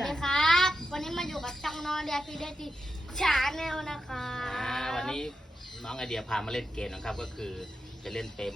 วัสดีครับ วันนี้มาอยู่กับช่องนอนเรียพีเดทีชาแนลนะคะอ่าวันนี้น้องไอเดียพามาเล่นเกมนะครับ ก็คือจะเล่นเกม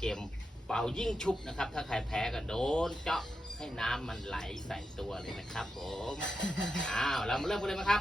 เกมเป่ายิ่งชุบนะครับ ถ้าใครแพ้ก็โดนเจาะให้น้ำมันไหลใส่ตัวเลยนะครับผมอ้าวเรามาเริ่มกันเลยไหมครับ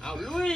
เอาลุย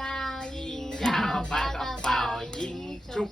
ยาวยิงยาวปากกระเป๋ายิงชุบ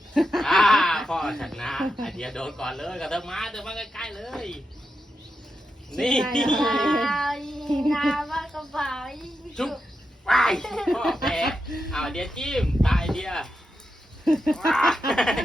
อ่าพ่อชนะไอเดียโดนก่อนเลยกับเธอมาเธอมาใกล้ๆเลย นี่ยาวยิงยาวปากกระเป๋ายิงชุบไปพ่อแพ้เอาไอเดียจิ้มตายไอเดียว้าย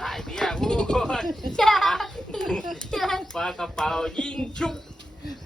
ตายเดียวโอ้ยยาวยิงยาวปลากระเป๋ายิงชุบ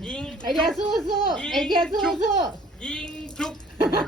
ยิงไอเดียสู้สู้ไอเดียสู้สู้ยิงชุบ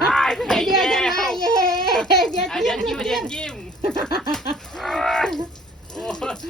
ตายไอเดียชนะเย้ไอเดียไอเดียจิ้จิ้มมไอเดียจิ้มโอ้ย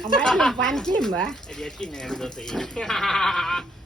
เอาไม้จิ้มฟันจิ้มเหรอไอเดียจิ้มยังไงเป็นตัวสี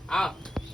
เอา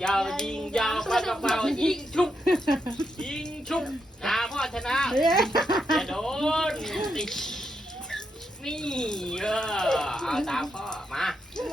ยาวยิงยาวปลากระเป๋ายิงชุบยิงชุบอ่าพ่อชนะเฮ้ยอย่าโดนนี่เออเอาตามพ่อมา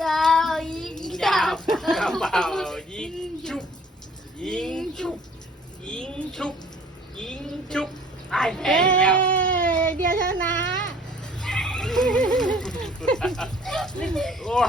ยาวยิงยิงยายาววกระเป๋ายิงชุบ ยิงชุบ ยิงชุบ ยิงชุบไอ้แพ้ เอ้ แล้ว ไอเดียชนะ โอ้ย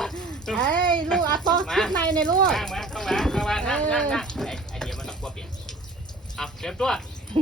ไอ้ลูกเอาโต๊ะชุดในในลูกนั่งมาเข้ามาเข้ามานั่งนั่งนั่งไอ้ไอเดียมันต้องกลัวเปลี่ยนเอาเตรียมตัว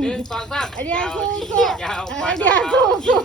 หนึ่งสองสามไอเดียสู้ยิงสู้ยาวไอเดียสู้สู้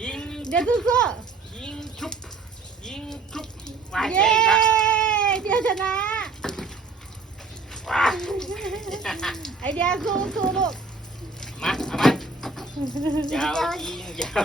ยิงเดียสู้สู้ยิงชุบยิงชุบไปเย้เจ๊ครับเดียชนะว้าไอเดียสู้สู้ลูกมาเอามา ยาวยิงยาว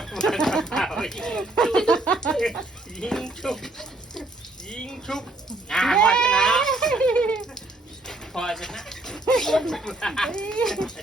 เอายิงยิงชุบยิงชุบอ่าพอชนะพอชนะ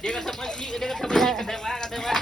เดี๋ยวก็ทำมาอีกเดี๋ยวก็ทำมาอีกกันได้ว่ากันได้ว่า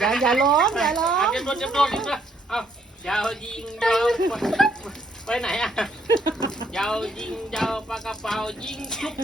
อย่าอย่าล้มอย่าล้มเดี๋ยวโดนจะโดนอีกแล้วเอายาวยิงยาวไปไหนอะยาวยิงยาวปากกระเป๋ายิงชุบ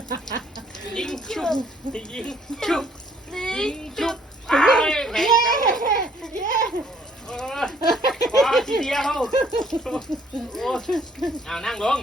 ยิงชุบยิงชุบยิงชุบไป เย้เย้โอ้ยพอทีเดียวโอ้เอานั่งลง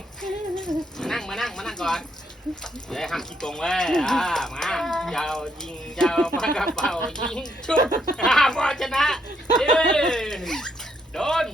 นั่งมานั่งมานั่งก่อนเดี๋ยวห้ามขี้โกงเว้ยอ่า มายาวยิงยาวปากระเป๋ายิงชุบอ่าพอชนะเย้โดน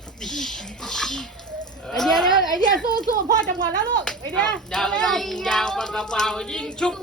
ไอเดียไอเดียสู้สู้พ่อจะหมดแล้วลูกไอเดียยาวยิงยาวปากกระเป๋ายิงชุบ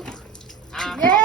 อ่าเย้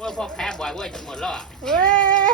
ว่าพ่อแพ้ อยเว้ยจะหมดแล้วอะเว้ย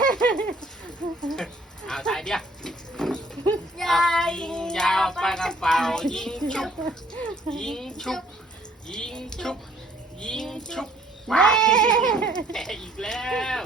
เอาสายเดียวยาเอาวยิงยาววปากกระเป๋ายิงชุบยิงชุบยิงชุบยิงชุบว้ายแพ้อีกแล้ว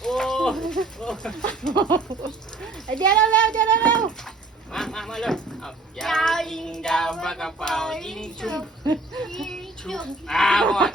โอ้โอ้เดี๋ยวเร็วเดี๋ยวเร็วมามามาเลยเอายาวยิงยาวปากกระเป๋ายิงชุบยิงชุบอ้าวหมด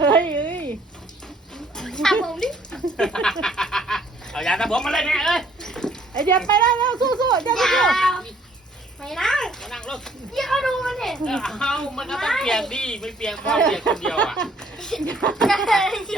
เฮ้ยเฮ้ย ทำผมดิเอายาตะผมมาเลยแม่เอ้ยไอเดียไปแล้วเร็วสู้สู้เดียสู้ยาวไม่นั่งมานั่งลงยี่เขาดูมันเห็นเออเอามันก็ต้องเปลี่ยนดิไม่เปลี่ยนพ่อเปลี่ยนคนเดียวอะ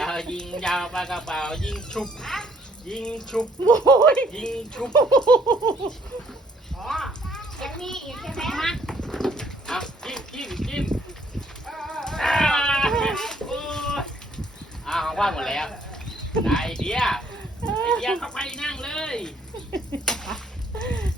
ยาวยิงยาวปากกระเป๋ายิงชุบยิงชุบโอ้ยยิงชุบอ๋อยังมีอีกใช่ไหมมาเอาจิ้มจิ้มจิ้มอ่าโอ้ยอ่าของว่างหมดแล้ว ไอเดียไอเดียเข้าไปนั่งเลย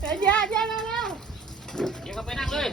ไอเดียเดียเร็วเร็วเดี๋ยวเข้าไปนั่งเลย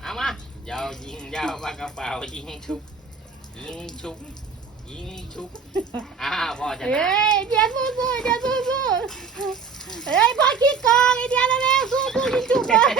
เอามายาวยิงยาวปากกระเป๋ายิงชุบยิงชุบยิงชุบอ้าวพ่อจะเฮ้นะยเดียสู้สู้เดียสู้สู้เฮ้ยพ่อขี้กองไอเดียเร็วเร็วสู้สู้ยิงจุกเลย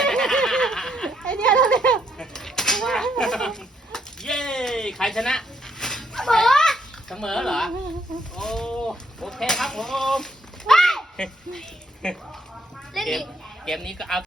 ไอเดียเร็วเร็วเย้ใครชนะบอกว่าเส มอเหรอ โอ้โอเคครับผม เล่นเกอีมกเกมนี้ก็เอา